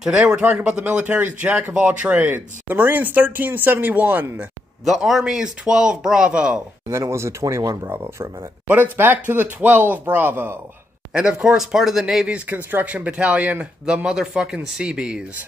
Today we're talking about the military's jack of all trades. The Marines 1371. The Army's 12 Bravo. And then it was a 21 Bravo for a minute. But it's back to the 12 Bravo. And of course, part of the Navy's construction battalion, the motherfucking Seabees.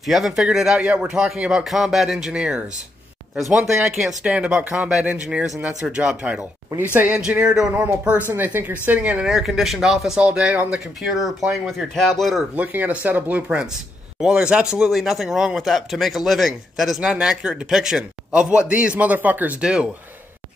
If you haven't figured it out yet, we're talking about combat engineers. There's one thing I can't stand about combat engineers, and that's their job title. When you say engineer to a normal person, they think you're sitting in an air conditioned office all day on the computer, playing with your tablet, or looking at a set of blueprints. While there's absolutely nothing wrong with that to make a living, that is not an accurate depiction of what these motherfuckers do.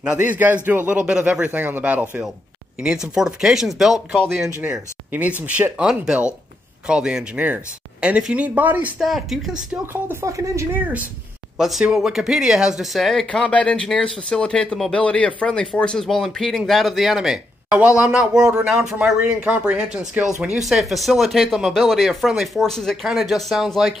Now, these guys do a little bit of everything on the battlefield. You need some fortifications built, call the engineers. You need some shit unbuilt, call the engineers. And if you need bodies stacked, you can still call the fucking engineers. Let's see what Wikipedia has to say. Combat engineers facilitate the mobility of friendly forces while impeding that of the enemy. Now, while I'm not world renowned for my reading comprehension skills, when you say facilitate the mobility of friendly forces, it kind of just sounds like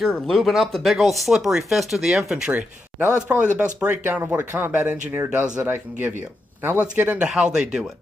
you're lubing up the big old slippery fist of the infantry. Now, that's probably the best breakdown of what a combat engineer does that I can give you. Now, let's get into how they do it.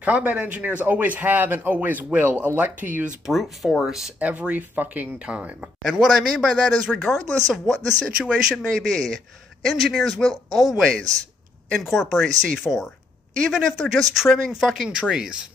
Combat engineers always have and always will elect to use brute force every fucking time. And what I mean by that is, regardless of what the situation may be, engineers will always incorporate C4, even if they're just trimming fucking trees.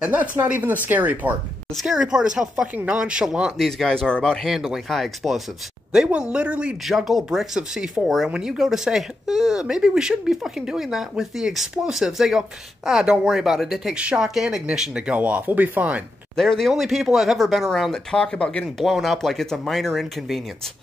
And that's not even the scary part. The scary part is how fucking nonchalant these guys are about handling high explosives. They will literally juggle bricks of C4, and when you go to say, uh, maybe we shouldn't be fucking doing that with the explosives, they go, ah, don't worry about it. It takes shock and ignition to go off. We'll be fine. They're the only people I've ever been around that talk about getting blown up like it's a minor inconvenience.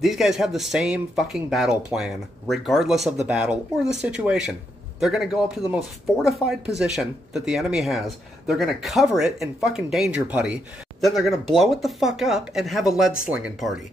These guys have the same fucking battle plan, regardless of the battle or the situation. They're going to go up to the most fortified position that the enemy has. They're going to cover it in fucking danger putty. Then they're going to blow it the fuck up and have a lead slinging party.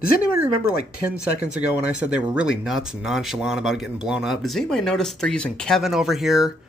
Does anybody remember like 10 seconds ago when I said they were really nuts and nonchalant about getting blown up? Does anybody notice they're using Kevin over here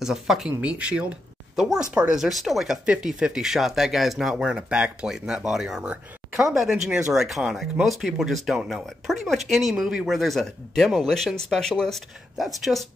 as a fucking meat shield? The worst part is there's still like a 50 50 shot that guy's not wearing a backplate in that body armor. Combat engineers are iconic. Most people just don't know it. Pretty much any movie where there's a demolition specialist, that's just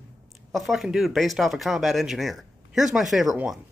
a fucking dude based off a combat engineer. Here's my favorite one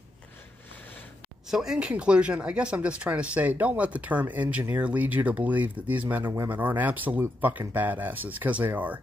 so, in conclusion, I guess I'm just trying to say don't let the term engineer lead you to believe that these men and women aren't absolute fucking badasses, because they are.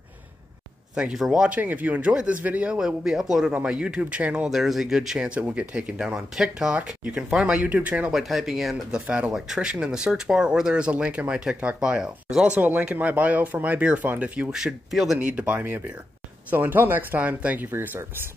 Thank you for watching. If you enjoyed this video, it will be uploaded on my YouTube channel. There is a good chance it will get taken down on TikTok. You can find my YouTube channel by typing in The Fat Electrician in the search bar, or there is a link in my TikTok bio. There's also a link in my bio for my beer fund if you should feel the need to buy me a beer. So until next time, thank you for your service.